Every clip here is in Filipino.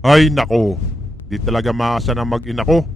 Ay nako, di talaga maasa ng mag-ina ko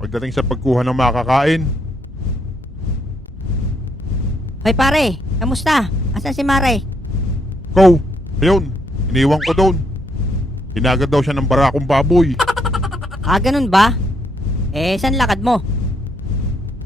pagdating sa pagkuha ng makakain. Hoy pare, kamusta? Asan si Mare? Ko, ayun, iniwan ko doon. Hinagad daw siya ng barakong baboy. Ah, ganun ba? Eh, saan lakad mo?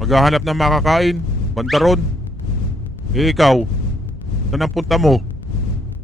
Maghahanap ng makakain, banda ron. Eh ikaw, saan ang punta mo?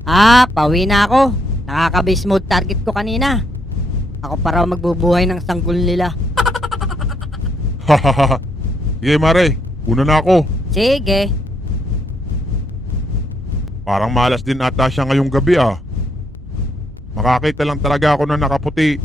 Ah, pauwi na ako. Nakaka-base mode target ko kanina. Ako pa raw magbubuhay ng sanggol nila. Hahaha. Sige Mare, una na ako. Sige. Parang malas din ata siya ngayong gabi ah. Makakita lang talaga ako na nakaputi.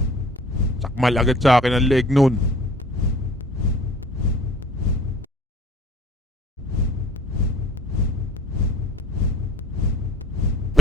Sakmal agad sa akin ang leeg nun.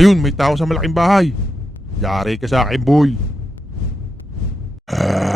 Ayun, may tao sa malaking bahay. Yari ka sa akin, boy. Ah.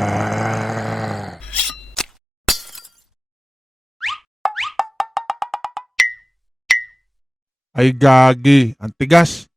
Ay gagi, ang tigas.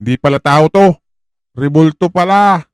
Hindi pala tao to. Rebulto pala.